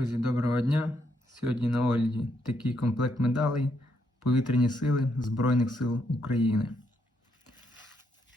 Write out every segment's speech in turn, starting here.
Друзі, доброго дня! Сьогодні на огляді такий комплект медалей Повітряні сили Збройних сил України.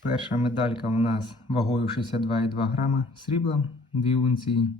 Перша медалька у нас вагою 62,2 грама срібла 2 унції.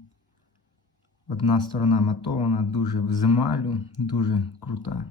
Одна сторона матована, дуже в земалю, дуже крута.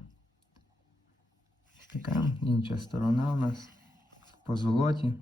Така інша сторона у нас по золоті.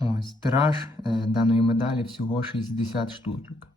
Ось тираж е, даної медалі всього 60 штучок.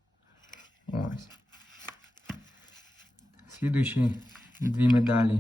Ось. Слідуючі дві медалі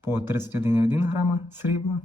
по 31,1 грама срібла.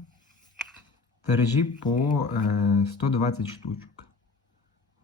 Тиражі по е, 120 штучок.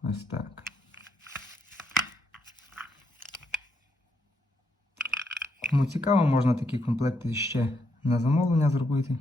Ось так. Кому цікаво, можна такі комплекти ще на замовлення зробити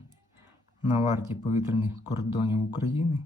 на варті повітряних кордонів України.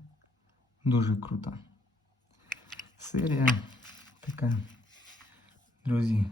Дуже крута. Серія така. Друзі,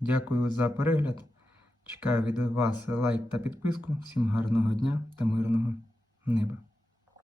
дякую за перегляд. Чекаю від вас лайк та підписку. Всім гарного дня та неба.